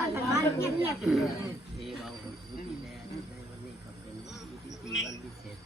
มาแต่บ้านเงียบเทวาหุ่นวิธีแดงในวันนี้ก็เป็นวิธีวันพิเศษ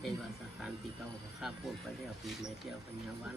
เป็นวันสำคัญที่เก่าของข้าพูดไปแล้วปีใหม่เที่ยวปัญญาวัน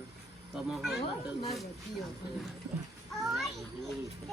ก็มาหอมาตึงมาเที่ยวมาแล้วนี่เป็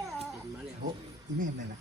นมาแล้วโอ้อีแม่นั่นแหละ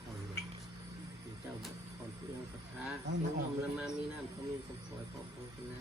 เจ้าคนเอื้องศรัทธาน้อมละมามีน้ำเขามีสมสวยพอคงชนะ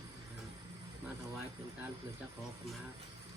มาถวายเป็นการเพื่อจะขอขมา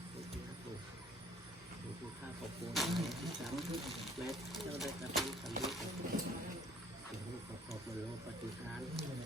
เป็นที่นักบุญเป็นข้าขอบคุณที่สามแม้เจ้าได้กระทำสำเร็จกับผมขอขอบมันโลปฏิทาน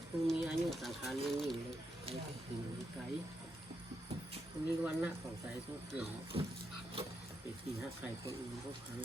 พึงมีอายุ สังขารยิ่งยิ่งเลยไปถึงไกลมีวันหน้าของใสสุดเกี่ยวเป็นที่หักใครคนอื่นพวกเขา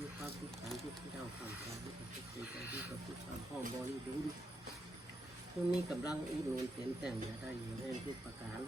มีความทุกข์ใจที่ที่เราทำใจที่กับทุกข์ใจที่กับทุกความห้อมบริบูรณ์พึงมีกำลังอุดหนุนเปลี่ยนแต่งได้อยู่ในทุกประการ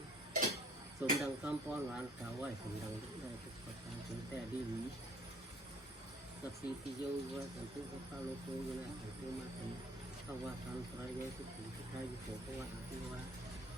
สมดังคำป้อนหวานกล่าวไหวสมดังได้ทุกประการถึงแต่ดีนี้สัพพิติโยว่าสันตุพระพาโลโกยนะสันตุมาถึง ภาวะตันตรายโยสุขีสุขายุโสภาวะอาภิวะ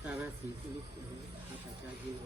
ตาราสีสุนิสุอาตาจายิโน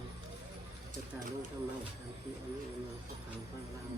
จตารุธรรมังสันติอันุโนสุขังฟังลาม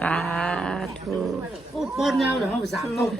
สาธุโอ้ปอนยาวเลยห้องสามต้ม